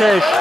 6.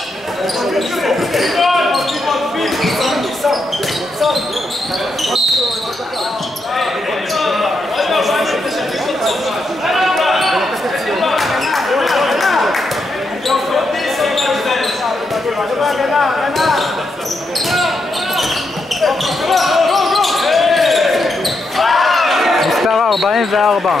Alba.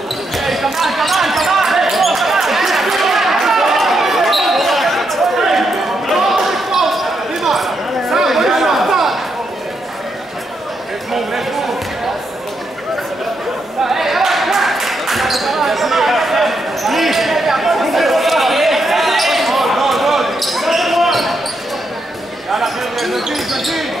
Argentina!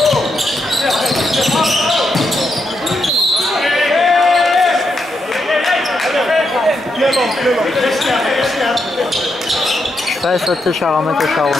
5 à 6 à remettre à Charon.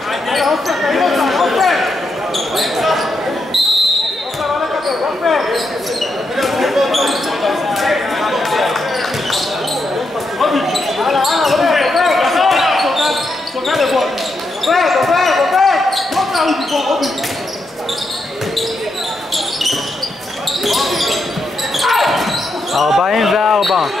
44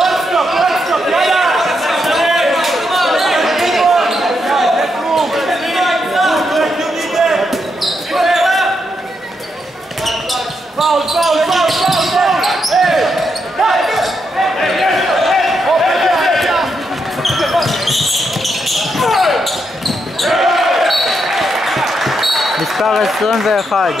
מספר 21.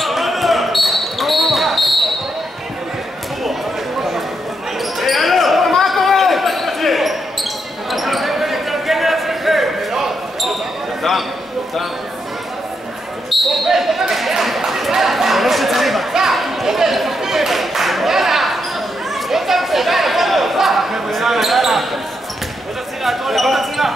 Done. Done.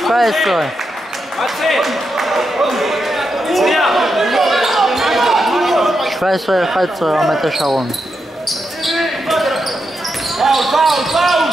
Scheiße. Scheiße, Scheiße, mit der Schaum. Faul, faul, faul!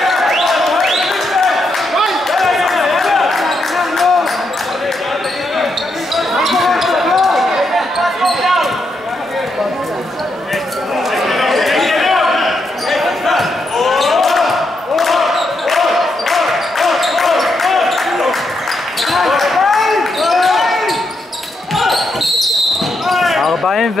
44.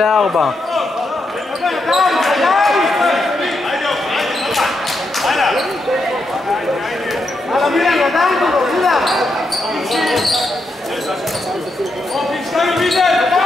Thank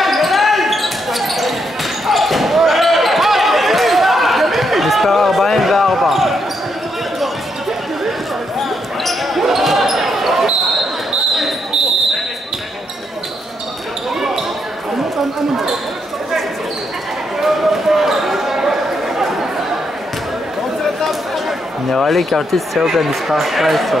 נראה לי כרטיס צהוב למספר 17.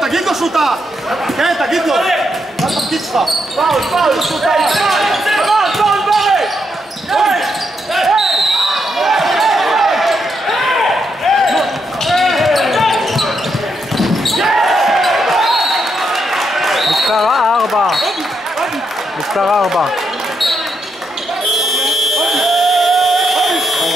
תגיד לו שותף! כן, תגיד לו! מה התפקיד שלך? פאול, פאול, שותף!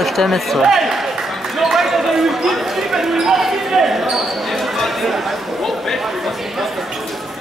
oder stellen es so?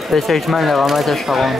Das ist echt meine Raumeiterfahrung.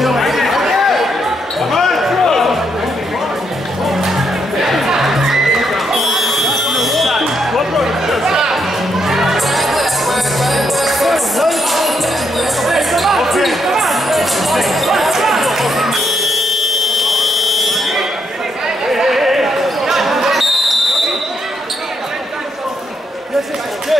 Hill.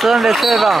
son reserva.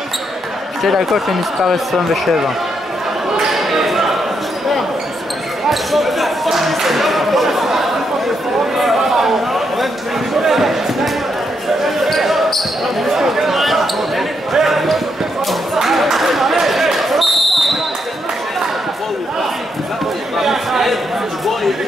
שתי דקות למספר 27.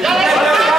Yalla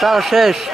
ça chèche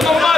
노동만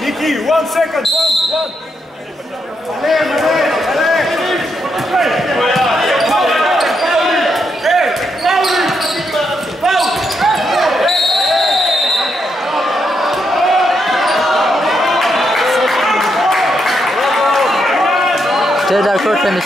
Niki, one second, one, one.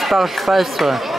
Tyle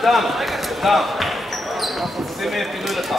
תם, תם. עושים פינוי לך.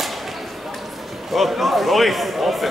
טוב, בוריס, עופר.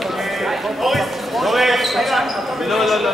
בוריס, בוריס. לא, לא, לא, לא.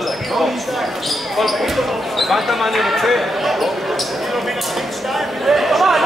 הבנת מה אני רוצה? תומך,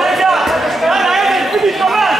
רגע! יאללה, אבן, תומך!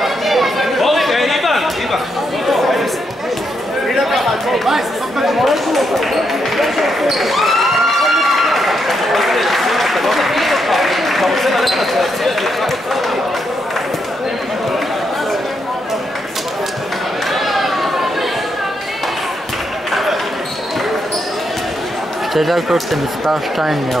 Last time. ja.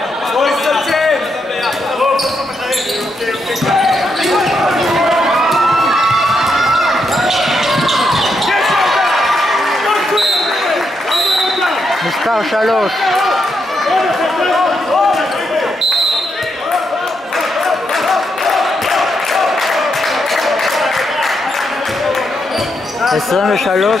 23,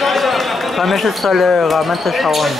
15 לרמת השרון.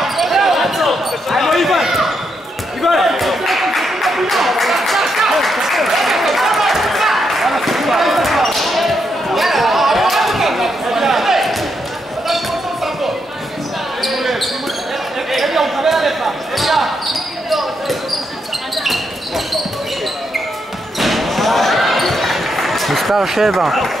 Cheva.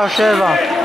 Tchau, Chevão.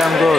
Там гол.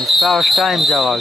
מספר 2 ג'ראג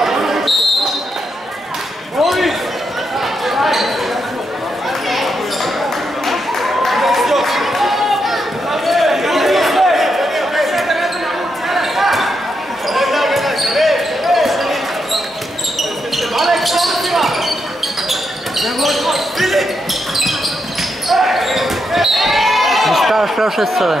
professor.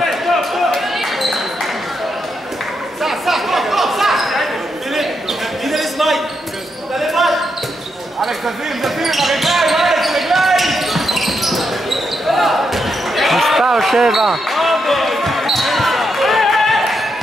מספר שבע.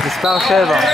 מספר שבע.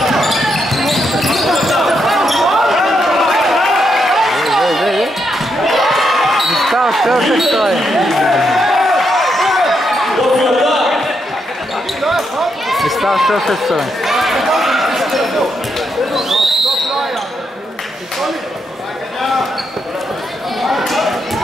Es darf Perfect time. Está perfect time.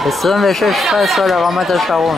עשרים ושש, תשע עשרה לרמת השרון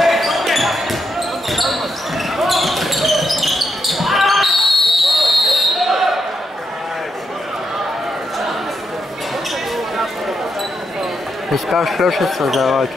Как Пеша создавать?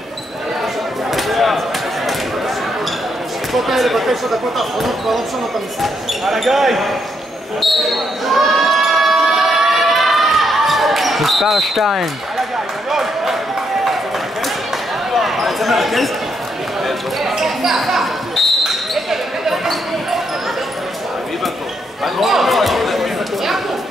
Старштайн.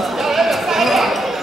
Thank you.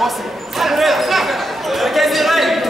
Nossa, sai, sai! Você quer virar ele?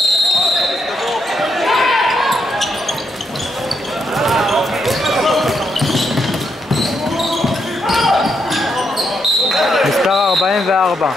רבה.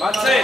מה זה?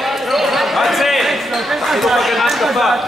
מה זה? Play, what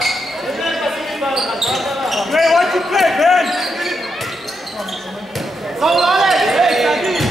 you play, man? Somebody! Hey, Sadiq!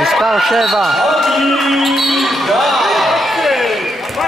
מספר שבע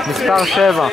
מספר שבע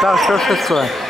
Dostal 106.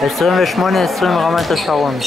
28, 20 רמת השרון.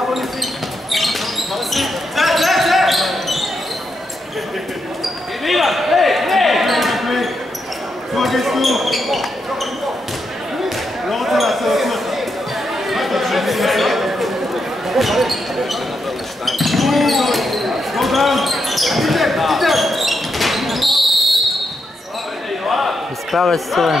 מספר 20,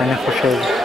אני חושב.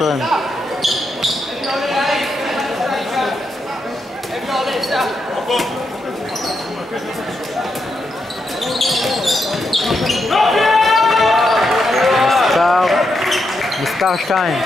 time. מספר, מספר 2.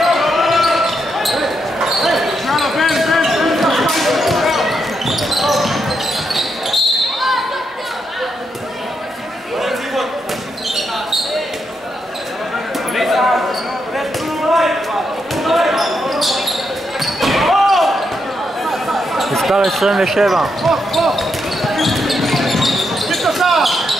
יאללה, בן, בן, בן, מספר 27.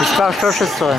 מספר 13.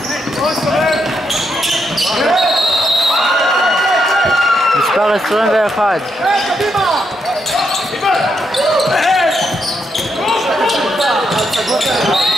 מספר 21. Thank you.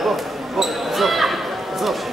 עזוב,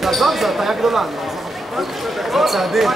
עזוב, זו הטעיה גדולה. צעדים.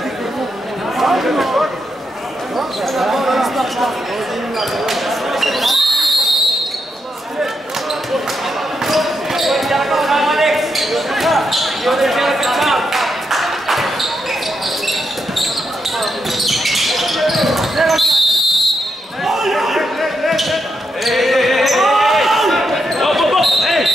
Yo le quiero que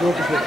grupo, gente.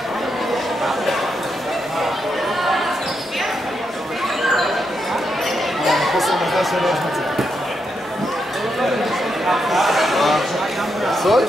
Soll?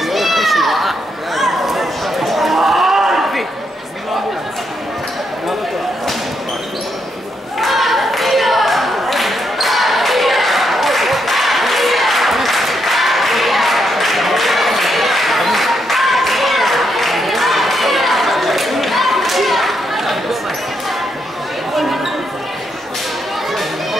Ah.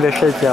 Film, wer stellt sie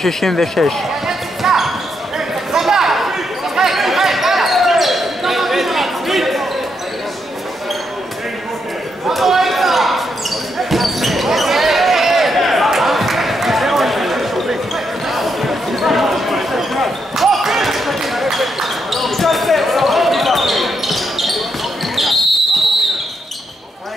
65 ve 6.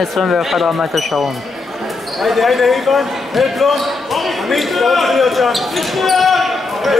jetzt sollen wir gerade weiter schauen. Haydi haydi Ivan, hep long, Amit, doğru hocam.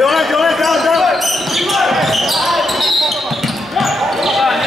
Yonet, yonet, al, al. İvan,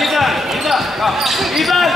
İvan, İvan, kalk. İvan,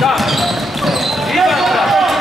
kalk. Kalk. İvan, kalk.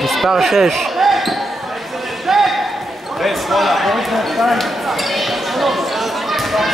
מספר 6.